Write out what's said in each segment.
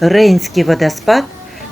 Рейнський водоспад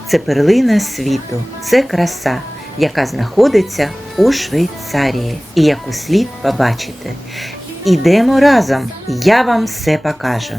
це перлина світу, це краса, яка знаходиться у Швейцарії і яку слід побачити. Ідемо разом, я вам все покажу.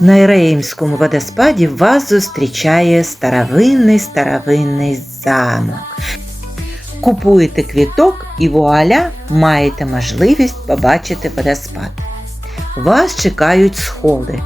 На Реймському водоспаді вас зустрічає старовинний старовинний замок. Купуєте квіток і вуаля маєте можливість побачити водоспад. Вас чекають сходи.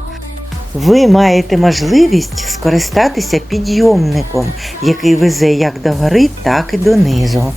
Ви маєте можливість скористатися підйомником, який везе як до гори, так і донизу.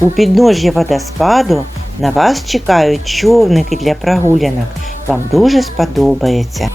У підножжя водоспаду на вас чекають човники для прогулянок. Вам дуже сподобається.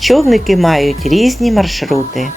Човники мають різні маршрути.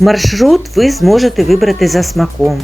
Маршрут ви зможете вибрати за смаком,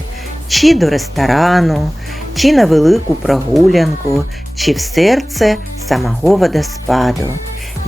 чи до ресторану, чи на велику прогулянку, чи в серце самого водоспаду,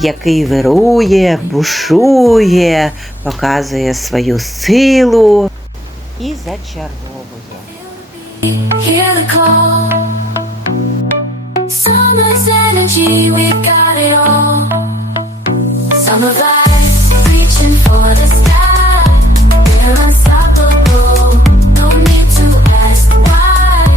який вирує, бушує, показує свою силу і зачаровує.